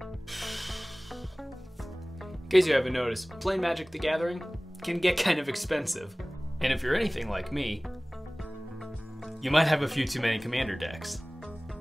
In case you haven't noticed, playing Magic the Gathering can get kind of expensive. And if you're anything like me, you might have a few too many commander decks.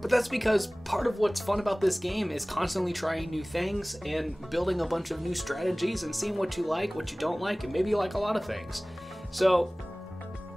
But that's because part of what's fun about this game is constantly trying new things and building a bunch of new strategies and seeing what you like, what you don't like, and maybe you like a lot of things. So,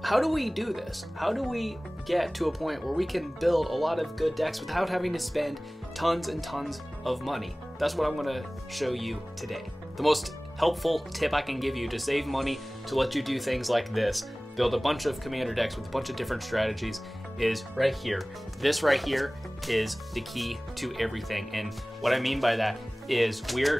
how do we do this? How do we get to a point where we can build a lot of good decks without having to spend tons and tons of money? That's what I'm to show you today. The most helpful tip I can give you to save money to let you do things like this build a bunch of commander decks with a bunch of different strategies is right here. This right here is the key to everything. And what I mean by that is we're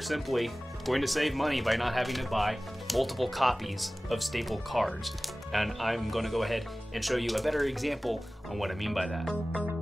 simply going to save money by not having to buy multiple copies of staple cards. And I'm going to go ahead and show you a better example on what I mean by that.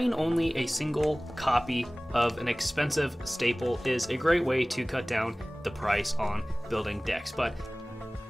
Buying only a single copy of an expensive staple is a great way to cut down the price on building decks. But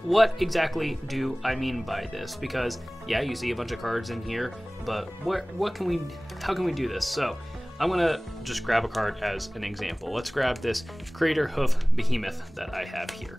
what exactly do I mean by this? Because yeah, you see a bunch of cards in here, but what what can we how can we do this? So I'm gonna just grab a card as an example. Let's grab this Craterhoof Behemoth that I have here.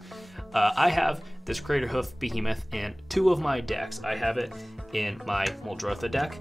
Uh, I have this Craterhoof Behemoth in two of my decks. I have it in my Muldrotha deck,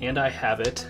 and I have it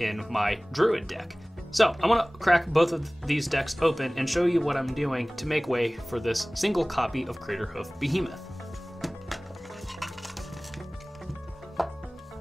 in my Druid deck. So I'm gonna crack both of these decks open and show you what I'm doing to make way for this single copy of Craterhoof Behemoth.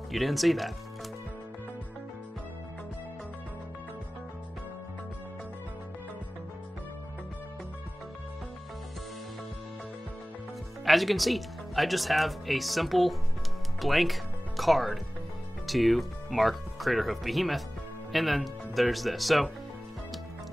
You didn't see that. As you can see, I just have a simple blank card to mark Craterhoof Behemoth, and then there's this. So,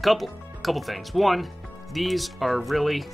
couple couple things. One, these are really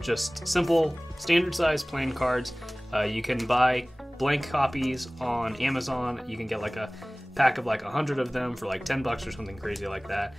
just simple, standard size playing cards. Uh, you can buy blank copies on Amazon. You can get like a pack of like a hundred of them for like 10 bucks or something crazy like that.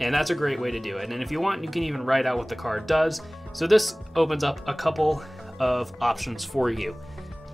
And that's a great way to do it. And if you want, you can even write out what the card does. So this opens up a couple of options for you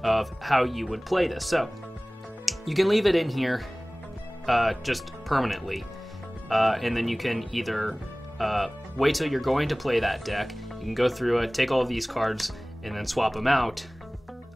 of how you would play this. So you can leave it in here uh, just permanently, uh, and then you can either uh, wait till you're going to play that deck. You can go through it, take all of these cards, and then swap them out,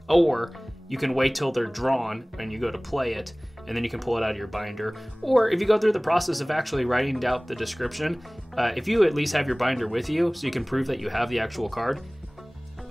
or you can wait till they're drawn and you go to play it, and then you can pull it out of your binder. Or if you go through the process of actually writing out the description, uh, if you at least have your binder with you, so you can prove that you have the actual card,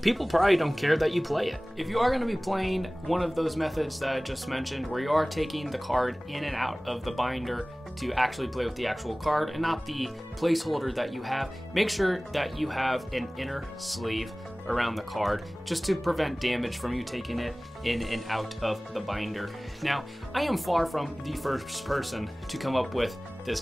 people probably don't care that you play it. If you are going to be playing one of those methods that I just mentioned, where you are taking the card in and out of the binder to actually play with the actual card and not the placeholder that you have, make sure that you have an inner sleeve around the card just to prevent damage from you taking it in and out of the binder. Now, I am far from the first person to come up with this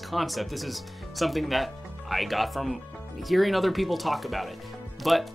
concept. This is something that I got from hearing other people talk about it. But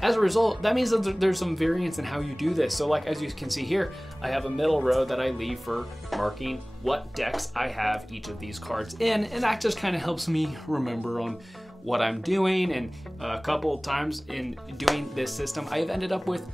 as a result, that means that there's some variance in how you do this. So like as you can see here, I have a middle row that I leave for marking what decks I have each of these cards in, and that just kind of helps me remember on what I'm doing. And a couple times in doing this system, I have ended up with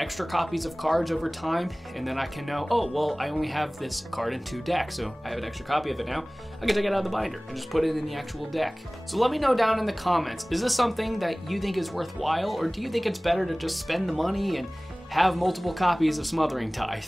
extra copies of cards over time, and then I can know, oh, well, I only have this card in two decks, so I have an extra copy of it now. I can take it out of the binder and just put it in the actual deck. So let me know down in the comments, is this something that you think is worthwhile, or do you think it's better to just spend the money and have multiple copies of Smothering Tithe?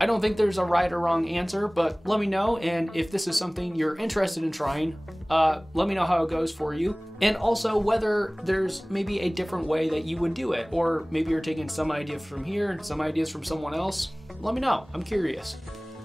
I don't think there's a right or wrong answer, but let me know, and if this is something you're interested in trying, uh, let me know how it goes for you. And also whether there's maybe a different way that you would do it, or maybe you're taking some ideas from here and some ideas from someone else. Let me know. I'm curious.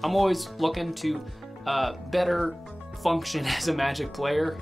I'm always looking to uh, better function as a Magic player,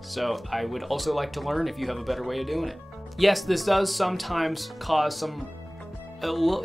so I would also like to learn if you have a better way of doing it. Yes, this does sometimes cause some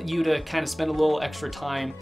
you to kind of spend a little extra time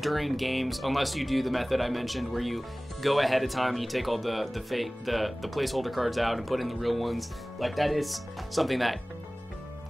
during games, unless you do the method I mentioned where you go ahead of time, and you take all the the fake the the placeholder cards out and put in the real ones. Like that is something that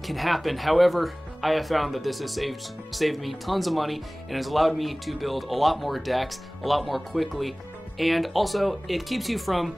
can happen. However, I have found that this has saved saved me tons of money and has allowed me to build a lot more decks a lot more quickly. And also, it keeps you from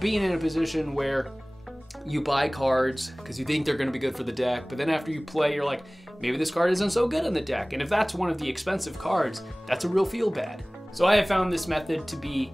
being in a position where you buy cards because you think they're going to be good for the deck, but then after you play, you're like, maybe this card isn't so good in the deck. And if that's one of the expensive cards, that's a real feel bad. So I have found this method to be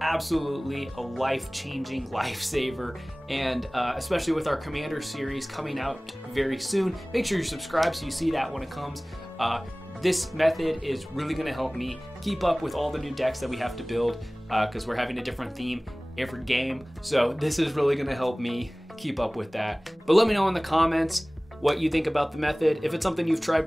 absolutely a life-changing lifesaver. And uh, especially with our commander series coming out very soon make sure you're subscribed so you see that when it comes. Uh, this method is really going to help me keep up with all the new decks that we have to build because uh, we're having a different theme every game. So this is really going to help me keep up with that. But let me know in the comments what you think about the method. If it's something you've tried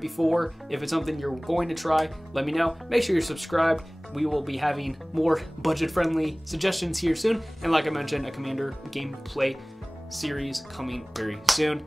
before, if it's something you're going to try, let me know. Make sure you're subscribed. We will be having more budget friendly suggestions here soon. And like I mentioned, a Commander gameplay series coming very soon.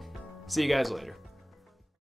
See you guys later.